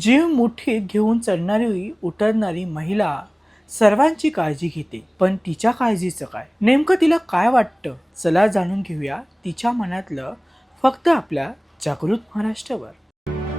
जीव मुठीत घेऊन चढणारी उतरणारी महिला सर्वांची काळजी घेते. पण तिच्या काळजीचं काय? नेमकं तिला काय वाटतं? चला जाणून घेऊया तिच्या मनातलं फक्त आपल्या जागृत महाराष्ट्रावर.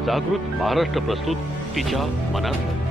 जागृत महाराष्ट्र प्रस्तुत तिच्या मनातलं.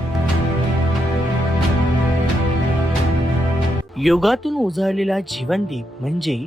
योगातून उजळलेला जीवनदीप म्हणजे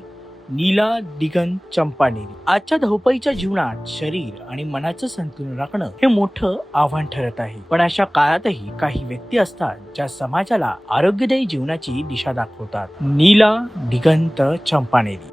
नीला दिगंत चंपानेरी. आजच्या धावपळीच्या जीवनात शरीर आणि मनाचं संतुलन राखणं हे मोठं आव्हान ठरत आहे. पण अशा काळातही काही व्यक्ती असतात ज्या समाजाला आरोग्यदायी जीवनाची दिशा दाखवतात. नीला दिगंत चंपानेरी.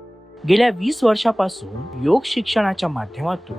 गेल्या वीस वर्षापासून योग शिक्षणाच्या माध्यमातून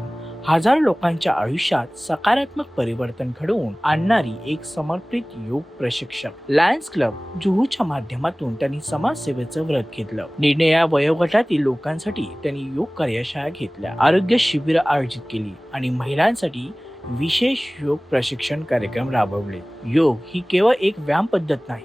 हजार लोकांच्या आयुष्यात सकारात्मक परिवर्तन घडवून आणणारी एक समर्पित योग प्रशिक्षक. लायन्स क्लब जुहूच्या माध्यमातून त्यांनी समाजसेवेचं व्रत घेतलं. निर्णया वयोगटातील लोकांसाठी त्यांनी योग कार्यशाळा घेतल्या. आरोग्य शिबिर आयोजित केली आणि महिलांसाठी विशेष योग प्रशिक्षण कार्यक्रम राबवले. योग ही केवळ एक व्यायाम पद्धत नाही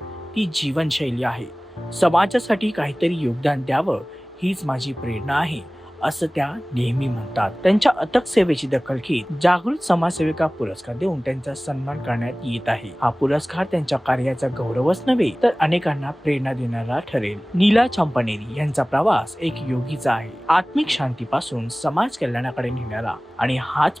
ती जीवनशैली आहे. समाजासाठी काहीतरी योगदान द्यावं हीच माझी प्रेरणा आहे असं त्या नेहमी म्हणतात. त्यांच्या अथक सेवेची दखल घेत जागृत समाजसेविका पुरस्कार देऊन त्यांचा सन्मान करण्यात येत आहे. हा पुरस्कार त्यांच्या कार्याचा गौरवच नव्हे तर अनेकांना प्रेरणा देणारा ठरेल. नीला चंपानेरी यांचा प्रवास एक योगीचा आहे. आत्मिक शांतीपासून समाज कल्याणाकडे नेणारा आणि हाच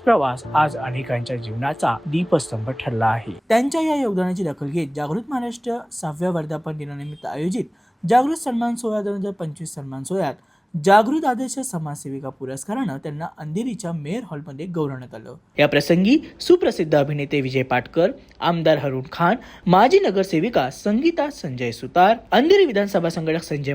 प्रवास आज अनेकांच्या जीवनाचा दीपस्तंभ ठरला आहे. त्यांच्या या योगदानाची दखल घेत जागृत महाराष्ट्र सहाव्या वर्धापन दिनानिमित्त आयोजित जागृत सन्मान सोहळा दोन हजार पंचवीस सन्मान सोहळ्यात जागृत आदर्श समाजसेविका पुरस्कारानं त्यांना अंधेरीच्या मेयर हॉलमध्ये गौरवण्यात आलं. या प्रसंगी सुप्रसिद्ध अभिनेते विजय पाटकर आमदार हरुण खान माजी नगरसेविका संगीता संजय सुतार अंधेरी विधानसभा संघटक संजय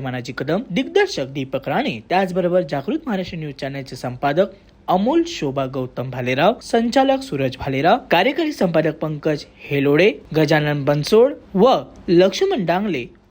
मानाजी कदम दिग्दर्शक दीपक राणे त्याचबरोबर जागृत महाराष्ट्र न्यूज चॅनलचे संपादक अमोल शोभा गौतम भालेराव संचालक सूरज भालेराव कार्यकारी संपादक पंकज हेलोडे गजानन बनसोड व लक्ष्मण डांगले